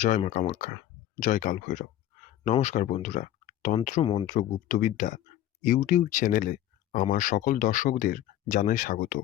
জয় মা কামাখ্যা জয় কাল ভৈরব। নমস্কার বন্ধুরা তন্ত্র মন্ত্র গুপ্তবিদ্যা ইউটিউব চ্যানেলে আমার সকল দর্শকদের জানাই স্বাগত।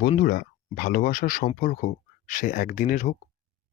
বন্ধুরা, ভালোবাসার সম্পর্ক সে একদিনের হোক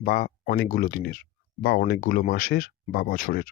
বা অনেকগুলো দিনের, বা অনেকগুলো মাসের বা বছরের।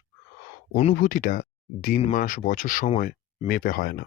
অনুভূতিটা দিন, মাস, বছর, সময় মেপে হয় না।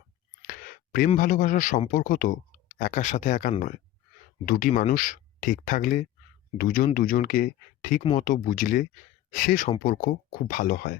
প্রেম, ভালোবাসার সম্পর্ক তো একার সাথে একার নয়। দুটি মানুষ ঠিক থাকলে দুজন দুজনকে ঠিক মতো বুঝলে সে সম্পর্ক খুব ভালো হয়।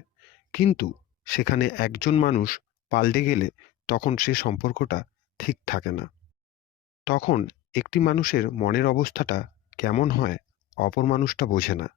কিন্তু সেখানে একজন মানুষ পাল্টে গেলে তখন সে সম্পর্কটা ঠিক থাকে না। তখন একটি মানুষের মনের অবস্থাটা কেমন হয় অপর মানুষটা বোঝে না।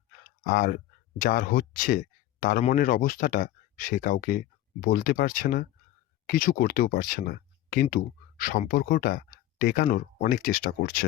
আর যার হচ্ছে তার মনের অবস্থাটা সে কাউকে বলতে পারছে না, কিছু করতেও পারছে না। কিন্তু সম্পর্কটা টেকানোর অনেক চেষ্টা করছে।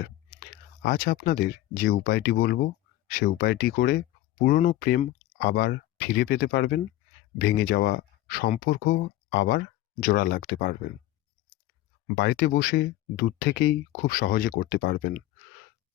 আজ আপনাদের যে উপায়টি বলব, সে উপায়টি করে পুরনো প্রেম আবার ফিরে পেতে পারবেন, ভেঙে যাওয়া সম্পর্ক আবার জোড়া লাগতে পারবেন। বাড়িতে বসে দূর থেকেই খুব সহজে করতে পারবেন।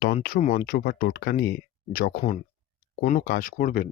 তন্ত্র, মন্ত্র বা টোটকা নিয়ে যখন কোনো কাজ করবেন,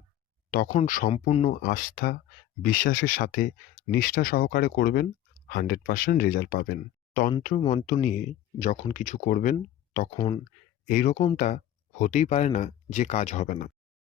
তখন সম্পূর্ণ আস্থা, বিশ্বাসের সাথে নিষ্ঠা সহকারে করবেন, হান্ড্রেড পার্সেন্ট রেজাল্ট পাবেন। তন্ত্র, মন্ত্র নিয়ে যখন কিছু করবেন, তখন এই রকমটা হতেই পারে না যে কাজ হবে না।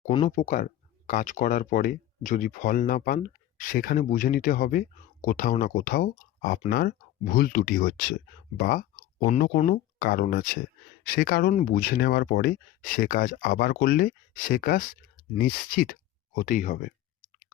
কোনো প্রকার কাজ করার পরে যদি ফল না পান, সেখানে বুঝে নিতে হবে কোথাও না কোথাও আপনার ভুল ত্রুটি হচ্ছে বা অন্য কোনো কারণ আছে। সে কারণ বুঝে নেওয়ার পরে সে কাজ আবার করলে সে কাজ নিশ্চিত হতেই হবে,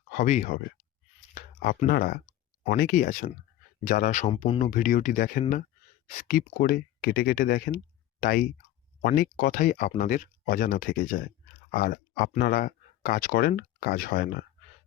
হবেই হবে। আপনারা অনেকেই আছেন যারা সম্পূর্ণ ভিডিওটি দেখেন না, স্কিপ করে কেটে কেটে দেখেন, তাই অনেক কথাই আপনাদের অজানা থেকে যায়। আর আপনারা কাজ করেন, কাজ হয় না।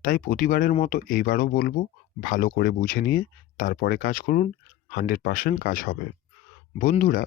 তাই প্রতিবারের মতো এইবারও বলব, ভালো করে বুঝে নিয়ে তারপরে কাজ করুন, হান্ড্রেড পার্সেন্ট কাজ হবে। বন্ধুরা,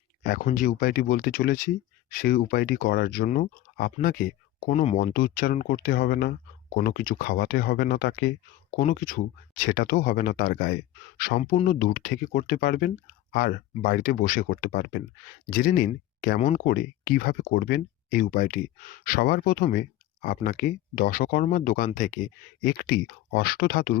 এখন যে উপায়টি বলতে চলেছি, সেই উপায়টি করার জন্য আপনাকে কোনো মন্ত্র উচ্চারণ করতে হবে না, কোনো কিছু খাওয়াতে হবে না তাকে, কোনো কিছু ছেটাতেও হবে না তার গায়ে। সম্পূর্ণ দূর থেকে করতে পারবেন আর বাড়িতে বসে করতে পারবেন। জেনে নিন কেমন করে, কীভাবে করবেন এই উপায়টি? সবার প্রথমে আপনাকে দশকর্মার দোকান থেকে একটি অষ্টধাতুর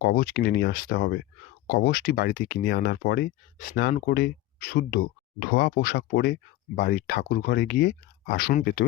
কবচ কিনে নিয়ে আসতে হবে। কবচটি বাড়িতে কিনে আনার পরে স্নান করে, শুদ্ধ ধোয়া পোশাক পরে বাড়ির ঠাকুর ঘরে গিয়ে আসন পেতে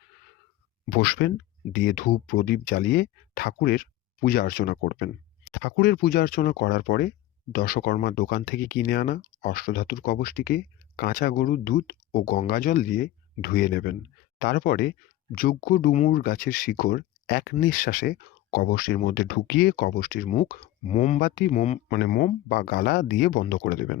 বসবেন, দিয়ে ধূপ প্রদীপ জ্বালিয়ে ঠাকুরের পূজা অর্চনা করবেন। ঠাকুরের পূজা অর্চনা করার পরে দশকর্মার দোকান থেকে কিনে আনা অষ্টধাতুর কবচটিকে কাঁচা গরুর দুধ ও গঙ্গা জল দিয়ে ধুয়ে নেবেন। তারপরে যজ্ঞ ডুমুর গাছের শিকড় এক নিঃশ্বাসে কবচটির মধ্যে ঢুকিয়ে কবচটির মুখ মোমবাতি, মোম মানে মোম বা গালা দিয়ে বন্ধ করে দেবেন।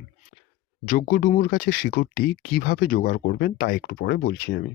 যজ্ঞ ডুমুর গাছের শিকড়টি কীভাবে জোগাড় করবেন তা একটু পরে বলছি আমি।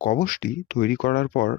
কবচটি তৈরি করার পর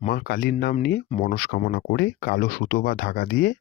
মা কালীর নাম নিয়ে মনস্কামনা করে কালো সুতো বা ধাগা দিয়ে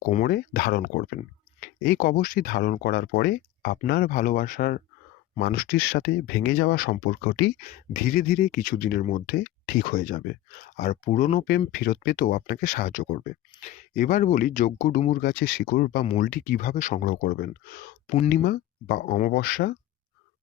কোমরে ধারণ করবেন। এই কবচটি ধারণ করার পরে আপনার ভালোবাসার মানুষটির সাথে ভেঙে যাওয়া সম্পর্কটি ধীরে ধীরে কিছুদিনের মধ্যে ঠিক হয়ে যাবে। আর পুরনো প্রেম ফেরত পেতেও আপনাকে সাহায্য করবে। এবার বলি যজ্ঞ ডুমুর গাছের শিকড় বা মূলটি কীভাবে সংগ্রহ করবেন? পূর্ণিমা বা অমাবস্যা?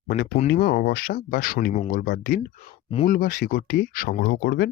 মানে পূর্ণিমা, অমাবস্যা বা শনি মঙ্গলবার দিন মূল বা শিকড়টি সংগ্রহ করবেন।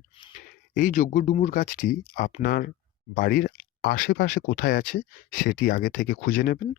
এই যজ্ঞ ডুমুর গাছটি আপনার বাড়ির আশেপাশে কোথায় আছে সেটি আগে থেকে খুঁজে নেবেন।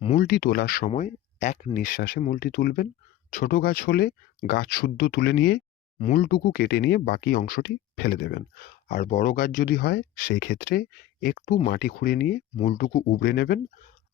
মূলটি তোলার সময় এক নিঃশ্বাসে মূলটি তুলবেন। ছোট গাছ হলে গাছ শুদ্ধ তুলে নিয়ে মূলটুকু কেটে নিয়ে বাকি অংশটি ফেলে দেবেন। আর বড় গাছ যদি হয় সেই ক্ষেত্রে একটু মাটি খুঁড়ে নিয়ে মূলটুকু উবড়ে নেবেন।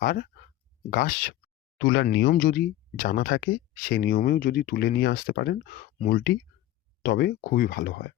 আর গাছ তোলার নিয়ম যদি জানা থাকে সেই নিয়মেও যদি তুলে নিয়ে আসতে পারেন, মূলটি তবে খুবই ভালো হয়।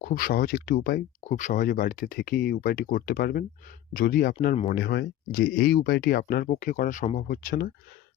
খুব সহজ একটি উপায়, খুব সহজে বাড়িতে থেকেই এই উপায়টি করতে পারবেন। যদি আপনার মনে হয় যে এই উপায়টি আপনার পক্ষে করা সম্ভব হচ্ছে না,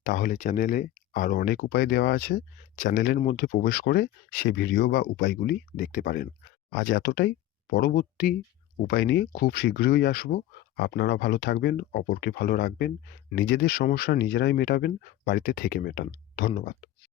তাহলে চ্যানেলে আরও অনেক উপায় দেওয়া আছে। চ্যানেলের মধ্যে প্রবেশ করে সে ভিডিও বা উপায়গুলি দেখতে পারেন। আজ এতটাই। পরবর্তী উপায় নিয়ে খুব শীঘ্রই আসব। আপনারা ভালো থাকবেন, অপরকে ভালো রাখবেন, নিজেদের সমস্যা নিজেরাই মেটাবেন, বাড়িতে থেকে মেটান। ধন্যবাদ।